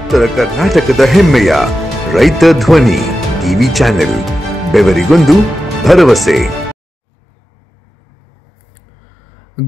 ಉತ್ತರ ಕರ್ನಾಟಕದ ಹೆಮ್ಮೆಯ ರೈತ ಧ್ವನಿ ಟಿವಿ ಚಾನೆಲ್ ಬೆವರಿಗೊಂದು ಭರವಸೆ.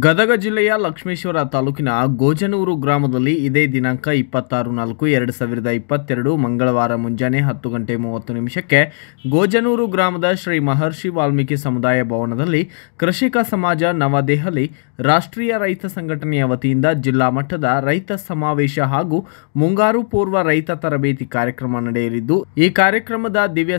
ಗದಗ ಜಿಲ್ಲೆಯ ಲಕ್ಷ್ಮೇಶ್ವರ ತಾಲೂಕಿನ ಗೋಜನೂರು ಗ್ರಾಮದಲ್ಲಿ ಇದೇ ದಿನಾಂಕ ಇಪ್ಪತ್ತಾರು ನಾಲ್ಕು ಎರಡು ಸಾವಿರದ ಇಪ್ಪತ್ತೆರಡು ಮಂಗಳವಾರ ಮುಂಜಾನೆ ಹತ್ತು ಗಂಟೆ ಮೂವತ್ತು ನಿಮಿಷಕ್ಕೆ ಗೋಜನೂರು ಗ್ರಾಮದ ಶ್ರೀ ಮಹರ್ಷಿ ವಾಲ್ಮೀಕಿ ಸಮುದಾಯ ಭವನದಲ್ಲಿ ಕೃಷಿಕ ಸಮಾಜ ನವದೆಹಲಿ ರಾಷ್ಟ್ರೀಯ ರೈತ ಸಂಘಟನೆಯ ವತಿಯಿಂದ ಜಿಲ್ಲಾ ಮಟ್ಟದ ರೈತ ಸಮಾವೇಶ ಹಾಗೂ ಮುಂಗಾರು ಪೂರ್ವ ರೈತ ತರಬೇತಿ ಕಾರ್ಯಕ್ರಮ ನಡೆಯಲಿದ್ದು, ಈ ಕಾರ್ಯಕ್ರಮದ ದಿವ್ಯ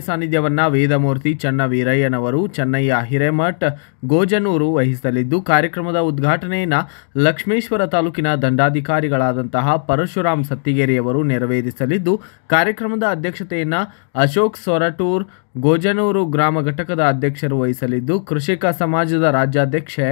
ಸಾನ್ನಿಧ್ಯವನ್ನ ವೇದಮೂರ್ತಿ ಚನ್ನ ವೀರಯ್ಯನವರು ಚೆನ್ನಯ್ಯ ಹಿರೇಮಠ್, ಗೋಜನೂರು ವಹಿಸಲಿದ್ದು, ಕಾರ್ಯಕ್ರಮದ ಉದ್ಘಾಟನೆಯನ್ನ ಲಕ್ಷ್ಮೇಶ್ವರ ತಾಲೂಕಿನ ದಂಡಾಧಿಕಾರಿಗಳಾದಂತಹ ಪರಶುರಾಮ್ ಸತ್ತಿಗೇರಿಯವರು ನೆರವೇರಿಸಲಿದ್ದು ಕಾರ್ಯಕ್ರಮದ ಅಧ್ಯಕ್ಷತೆಯನ್ನು ಅಶೋಕ್ ಸೊರಟೂರ್ ಗೋಜನೂರು ಗ್ರಾಮ ಘಟಕದ ಅಧ್ಯಕ್ಷರು ವಹಿಸಲಿದ್ದು, ಕೃಷಿಕ ಸಮಾಜದ ರಾಜ್ಯಾಧ್ಯಕ್ಷೆ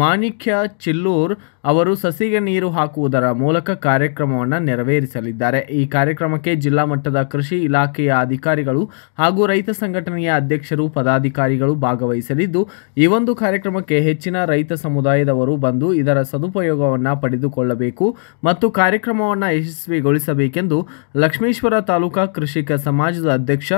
ಮಾಣಿಕ್ಯ ಚಿಲ್ಲೂರ್ ಅವರು ಸಸಿಗೆ ನೀರು ಹಾಕುವುದರ ಮೂಲಕ ಕಾರ್ಯಕ್ರಮವನ್ನು ನೆರವೇರಿಸಲಿದ್ದಾರೆ. ಈ ಕಾರ್ಯಕ್ರಮಕ್ಕೆ ಜಿಲ್ಲಾ ಮಟ್ಟದ ಕೃಷಿ ಇಲಾಖೆಯ ಅಧಿಕಾರಿಗಳು ಹಾಗೂ ರೈತ ಸಂಘಟನೆಯ ಅಧ್ಯಕ್ಷರು, ಪದಾಧಿಕಾರಿಗಳು ಭಾಗವಹಿಸಲಿದ್ದು, ಈ ಒಂದು ಕಾರ್ಯಕ್ರಮಕ್ಕೆ ಹೆಚ್ಚಿನ ರೈತ ಸಮುದಾಯದವರು ಬಂದು ಇದರ ಸದುಪಯೋಗವನ್ನು ಪಡೆದುಕೊಳ್ಳಬೇಕು ಮತ್ತು ಕಾರ್ಯಕ್ರಮವನ್ನು ಯಶಸ್ವಿಗೊಳಿಸಬೇಕೆಂದು ಲಕ್ಷ್ಮೇಶ್ವರ ತಾಲೂಕಾ ಕೃಷಿಕ ಸಮಾಜದ ಅಧ್ಯಕ್ಷ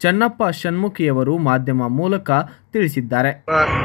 ಚನ್ನಪ್ಪ ಷಣ್ಮುಖಿಯವರು ಮಾಧ್ಯಮ ಮೂಲಕ ತಿಳಿಸಿದ್ದಾರೆ.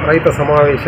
ರೈತ ಸಮಾವೇಶ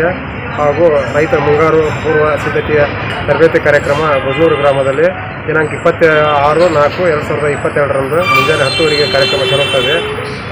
ಹಾಗೂ ರೈತ ಮುಂಗಾರು ಪೂರ್ವ ಸಿದ್ಧತೆಯ ತರಬೇತಿ ಕಾರ್ಯಕ್ರಮ ಬಜೂರು ಗ್ರಾಮದಲ್ಲಿ ದಿನಾಂಕ ಇಪ್ಪತ್ತ ಆರು ನಾಲ್ಕು ಎರಡು ಸಾವಿರದ ಇಪ್ಪತ್ತೆರಡರಂದು ಮುಂಜಾನೆ ಹತ್ತುವರೆಗೆ ಕಾರ್ಯಕ್ರಮ ಜರುಗುತ್ತದೆ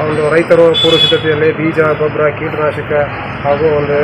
ಒಂದು ರೈತರು ಪೂರ್ವ ಸಿದ್ಧತೆಯಲ್ಲಿ ಬೀಜ, ಗೊಬ್ಬರ, ಕೀಟನಾಶಕ ಹಾಗೂ ಒಂದು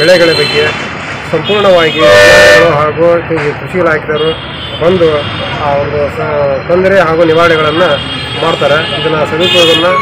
ಬೆಳೆಗಳ ಬಗ್ಗೆ ಸಂಪೂರ್ಣವಾಗಿ ಹಾಗೂ ಕೃಷಿ ಇಲಾಖೆಯವರು ಬಂದು ಆ ಒಂದು ತೊಂದರೆ ಹಾಗೂ ನಿವಾರಣೆಗಳನ್ನು ಮಾಡ್ತಾರೆ. ಇದನ್ನು ಸದುಪಯೋಗವನ್ನು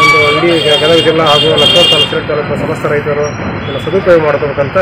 ಒಂದು ಇಡೀ ಗದಗ ಜಿಲ್ಲಾ ಹಾಗೂ ಲಕ್ಷ್ಮಣ ತಾಲೂಕಿನ ತಾಲೂಕು ಸಮಸ್ತ ರೈತರು ಇದನ್ನು ಸದುಪಯೋಗ ಮಾಡ್ಕೋಬೇಕಂತ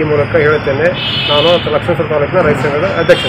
ಈ ಮೂಲಕ ಹೇಳುತ್ತೇನೆ. ನಾನು ಲಕ್ಷ್ಮೇಶ್ವರ ತಾಲೂಕಿನ ರೈತ ಸಂಘದ ಅಧ್ಯಕ್ಷ.